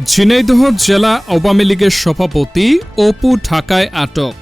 ঝিনাইদহ জেলা আওয়ামী লীগের সভাপতি অপু ঢাকায় আটক।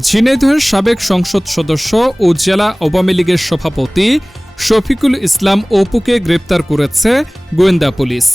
ঝিনাইদহের সাবেক সংসদ সদস্য ও জেলা আওয়ামী লীগের সভাপতি শফিকুল ইসলাম অপুকে গ্রেপ্তার করেছে গোয়েন্দা পুলিশ।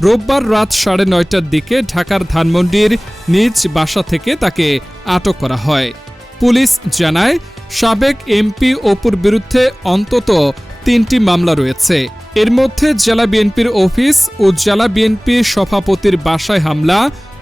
রোববার রাত সাড়ে নয়টার দিকে ঢাকার ধানমন্ডির নিজ বাসা থেকে তাকে আটক করা হয়। পুলিশ জানায়, সাবেক এমপি অপুর বিরুদ্ধে অন্তত তিনটি মামলা রয়েছে। এর মধ্যে জেলা বিএনপির অফিস ও জেলা বিএনপি সভাপতির বাসায় হামলা,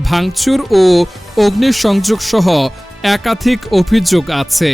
ভাঙচুর ও অগ্নিসংযোগ সহ একাধিক অভিযোগ আছে।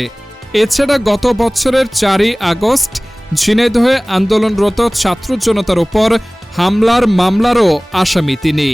এছাড়া গত বছরের চারই আগস্ট ঝিনাইদহে আন্দোলনরত ছাত্র জনতার ওপর হামলার মামলারও আসামি তিনি।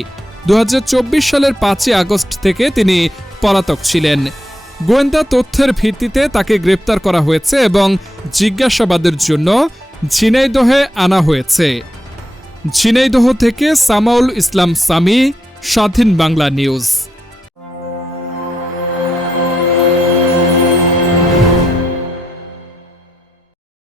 দু হাজার চব্বিশ সালের পাঁচই আগস্ট থেকে তিনি পলাতক ছিলেন। গোয়েন্দা তথ্যের ভিত্তিতে তাকে গ্রেপ্তার করা হয়েছে এবং জিজ্ঞাসাবাদের জন্য ঝিনাইদহে আনা হয়েছে। ঝিনাইদহ থেকে সামাউল ইসলাম সামি স্বাধীন বাংলা নিউজ।